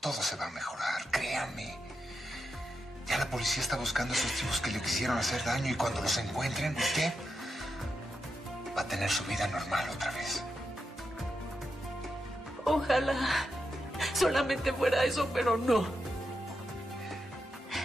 Todo se va a mejorar, créame. Ya la policía está buscando a esos tipos que le quisieron hacer daño y cuando los encuentren, usted va a tener su vida normal otra vez. Ojalá solamente fuera eso, pero no.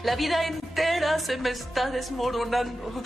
La vida entera se me está desmoronando.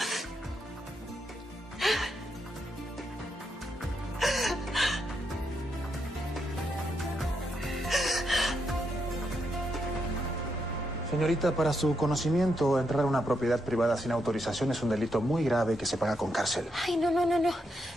Señorita, para su conocimiento, entrar a una propiedad privada sin autorización es un delito muy grave que se paga con cárcel. Ay, no, no, no, no.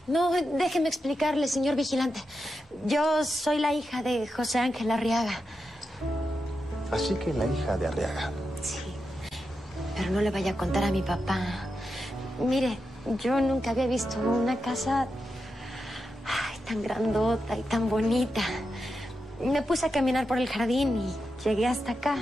No, déjeme explicarle, señor vigilante. Yo soy la hija de José Ángel Arriaga. Así que la hija de Arriaga. Sí. Pero no le vaya a contar a mi papá. Mire, yo nunca había visto una casa ay, tan grandota y tan bonita. Me puse a caminar por el jardín y llegué hasta acá.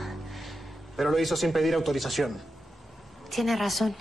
Pero lo hizo sin pedir autorización. Tiene razón.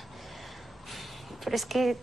Pero es que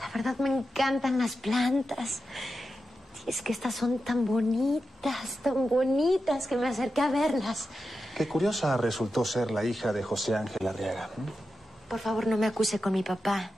la verdad me encantan las plantas. Y es que estas son tan bonitas, tan bonitas que me acerqué a verlas. Qué curiosa resultó ser la hija de José Ángel Arriaga. Por favor, no me acuse con mi papá.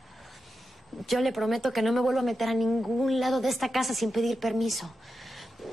Yo le prometo que no me vuelvo a meter a ningún lado de esta casa sin pedir permiso.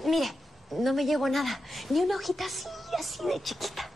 Mire, no me llevo nada. Ni una hojita así, así de chiquita.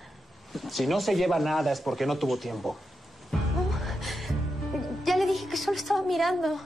Si no se lleva nada es porque no tuvo tiempo. Ya le dije que solo estaba mirando.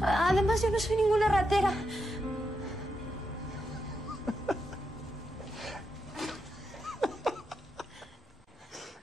Además, yo no soy ninguna ratera.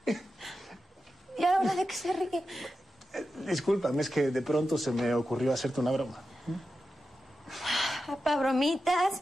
¿Y ahora de qué se ríe? Discúlpame, es que de pronto se me ocurrió hacerte una broma. ¿Para bromitas?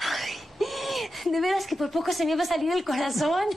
Ay, de veras que por poco se me iba a salir el corazón.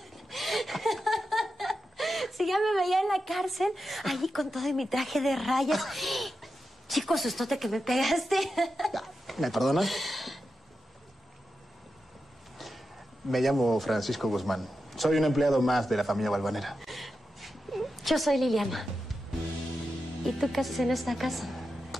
Si ya me veía en la cárcel, allí con todo mi traje de rayas. Chico, sustote que me pegaste. ¿Me perdonas? Me llamo Francisco Guzmán. Soy un empleado más de la familia Balvanera. Yo soy Liliana. ¿Y tú qué haces en esta casa?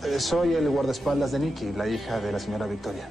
Eh, Soy el guardaespaldas de Nikki, la hija de la señora Victoria.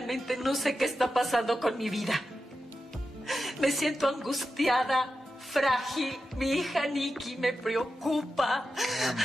Realmente no sé qué está pasando con mi vida. Me siento angustiada, frágil. Mi hija Nikki me preocupa. Créame,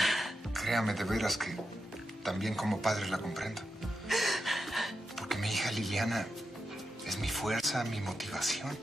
créame de veras que también como padre la comprendo. Porque mi hija Liliana es mi fuerza, mi motivación.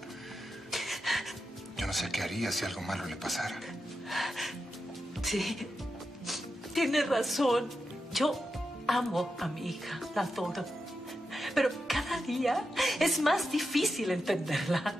Yo no sé qué haría si algo malo le pasara. Sí, tiene razón. Yo amo a mi hija, la adoro. Pero cada día es más difícil entenderla.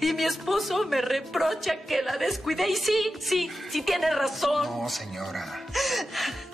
Y mi esposo me reprocha que la descuide. Y sí, sí, sí tiene razón. No, señora.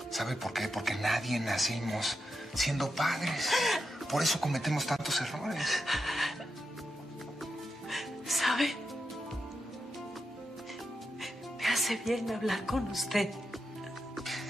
¿Sabe por qué? Porque nadie nacimos siendo padres. Por eso cometemos tantos errores. ¿Sabe? Me hace bien hablar con usted.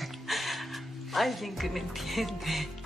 Alguien que me entiende.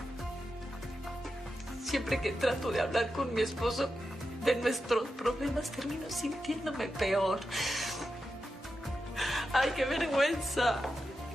Siempre que trato de hablar con mi esposo de nuestros problemas, termino sintiéndome peor. Ay, qué vergüenza.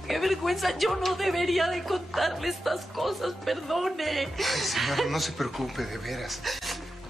Qué vergüenza. Yo no debería de contarle estas cosas. Perdone. Ay, señora, no se preocupe, de veras.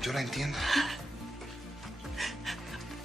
Yo la entiendo.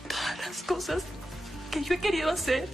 Todas las cosas que yo he querido hacer,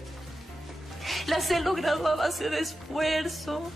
las he logrado a base de esfuerzo.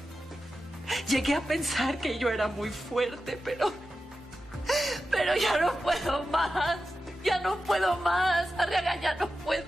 Llegué a pensar que yo era muy fuerte, pero. Pero ya no puedo más. Ya no puedo más. Arriaga, ya no puedo.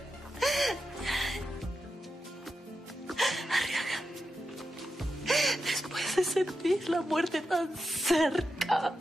Arriaga. Después de sentir la muerte tan cerca,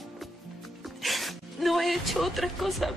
no he hecho otra cosa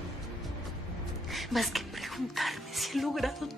más que preguntarme si he logrado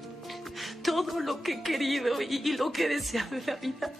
todo lo que he querido y, lo que he deseado en la vida.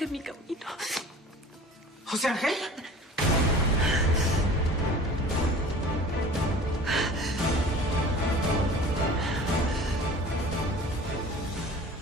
Equivoqué mi camino. ¿José Ángel?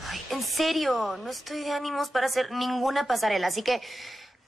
Ay, en serio, no estoy de ánimos para hacer ninguna pasarela, así que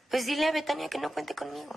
pues dile a Betania que no cuente conmigo.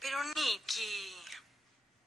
Pero Nicky.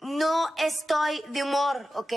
No estoy de humor, ¿ok?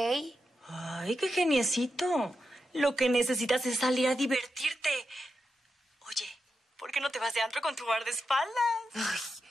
Ay, qué geniecito. Lo que necesitas es salir a divertirte. Oye, por ¿por qué no te vas de antro con tu guardaespaldas?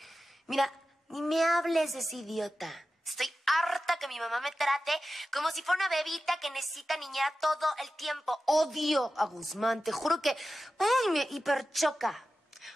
Mira, ni me hables de ese idiota. Estoy harta que mi mamá me trate como si fuera una bebita que necesita niñera todo el tiempo. Odio a Guzmán, te juro que... ¡Uy! Me hiperchoca.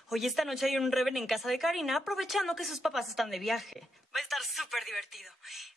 Oye, esta noche hay un reven en casa de Karina, aprovechando que sus papás están de viaje. Va a estar súper divertido.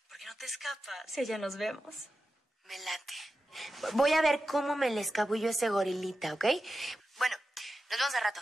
¿Por qué no te escapas? Si allá nos vemos. Me late. Voy a ver cómo me le escabullo ese gorilita, ¿ok? Bueno, nos vemos al rato.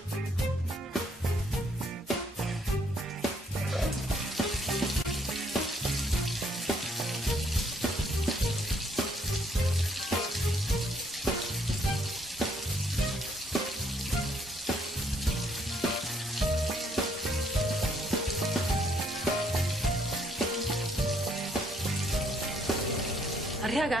Arriaga,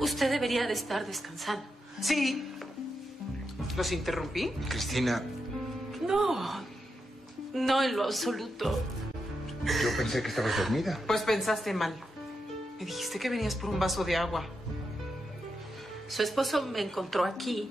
usted debería de estar descansando. Sí. ¿Los interrumpí? Cristina, No, no en lo absoluto. yo pensé que estabas dormida. Pues pensaste mal. Me dijiste que venías por un vaso de agua. Su esposo me encontró aquí.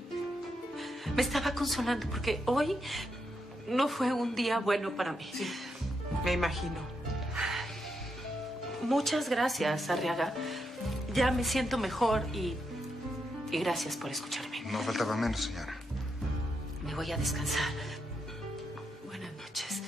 Me estaba consolando porque hoy no fue un día bueno para mí. Sí, me imagino. Muchas gracias, Arriaga. Ya me siento mejor y, y gracias por escucharme. No faltaba menos, señora. Me voy a descansar. Buenas noches.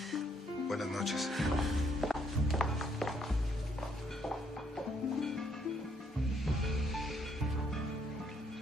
Buenas noches.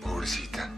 Pobrecita.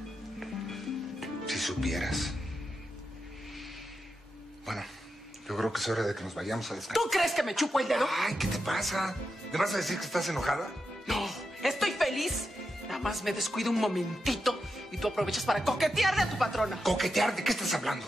Si supieras. Yo creo que es hora de que nos vayamos a descansar. ¿Tú crees que me chupo el dedo? Ay, ¿qué te pasa? ¿Me vas a decir que estás enojada? No, estoy feliz. Nada más me descuido un momentito y tú aprovechas para coquetearle a tu patrona. ¿Coquetear? ¿De qué estás hablando?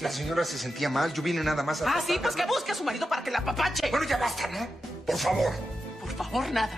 La señora se sentía mal, yo vine nada más a... Ah, sí, pues que busque a su marido para que la apapache. Bueno, ya basta, ¿no? Por favor. Por favor, nada.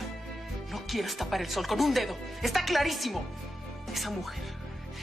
No quieras tapar el sol con un dedo. Está clarísimo. Esa mujer,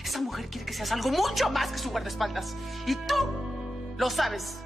esa mujer quiere que seas algo mucho más que su guardaespaldas. Y tú lo sabes.